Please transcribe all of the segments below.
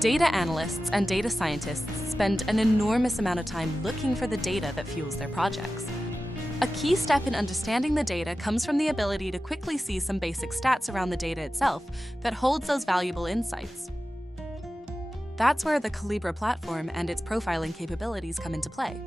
Data analysts and data scientists spend an enormous amount of time looking for the data that fuels their projects. A key step in understanding the data comes from the ability to quickly see some basic stats around the data itself that holds those valuable insights. That's where the Collibra platform and its profiling capabilities come into play.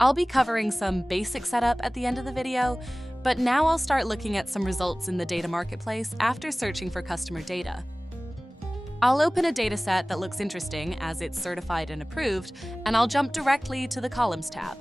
I'll be covering some basic setup at the end of the video, but now I'll start looking at some results in the data marketplace after searching for customer data. I'll open a dataset that looks interesting as it's certified and approved, and I'll jump directly to the Columns tab.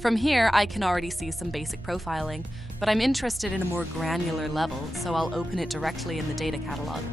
From here, I can already see some basic profiling, but I'm interested in a more granular level, so I'll open it directly in the data catalog.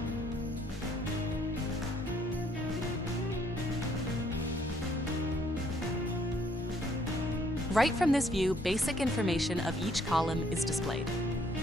Right from this view, basic information of each column is displayed.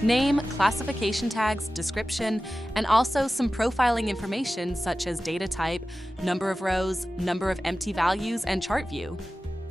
Name, classification tags, description, and also some profiling information such as data type, number of rows, number of empty values, and chart view.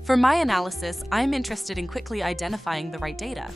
For my analysis, I'm interested in quickly identifying the right data.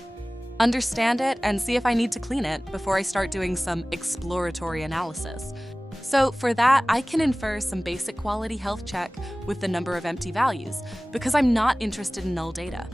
Understand it and see if I need to clean it before I start doing some exploratory analysis, so for that, I can infer some basic quality health check with the number of empty values, because I'm not interested in null data.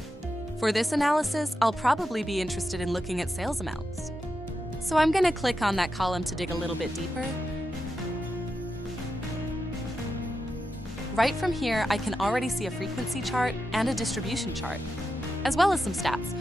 For this analysis, I'll probably be interested in looking at sales amounts. So I'm going to click on that column to dig a little bit deeper. Right from here, I can already see a frequency chart and a distribution chart, as well as some stats.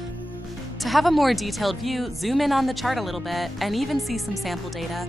To have a more detailed view, zoom in on the chart a little bit and even see some sample data,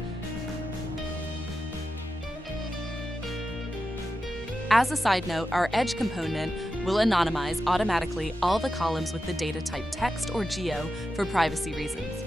As a side note, our Edge component will anonymize automatically all the columns with the data type text or geo for privacy reasons.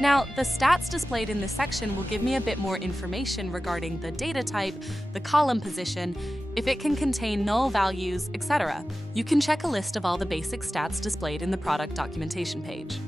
Now, the stats displayed in this section will give me a bit more information regarding the data type, the column position, if it can contain null values, etc. You can check a list of all the basic stats displayed in the product documentation page.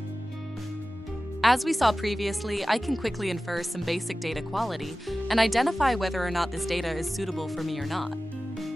As we saw previously, I can quickly infer some basic data quality and identify whether or not this data is suitable for me or not.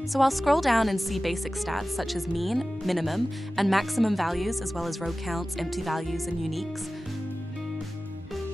So I'll scroll down and see basic stats such as mean, minimum, and maximum values, as well as row counts, empty values, and uniques.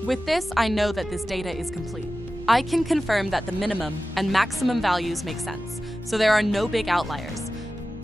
With this, I know that this data is complete. I can confirm that the minimum and maximum values make sense, so there are no big outliers.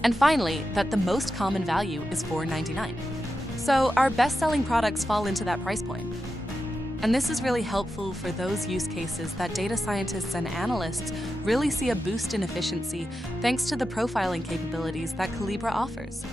And finally, that the most common value is $4.99. So our best-selling products fall into that price point. And this is really helpful for those use cases that data scientists and analysts really see a boost in efficiency thanks to the profiling capabilities that Collibra offers.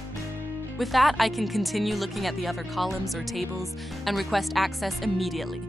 With that, I can continue looking at the other columns or tables and request access immediately.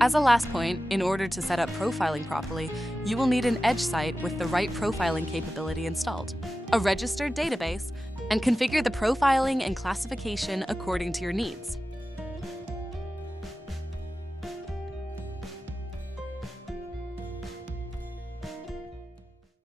As a last point, in order to set up profiling properly, you will need an Edge site with the right profiling capability installed, a registered database, and configure the profiling and classification according to your needs.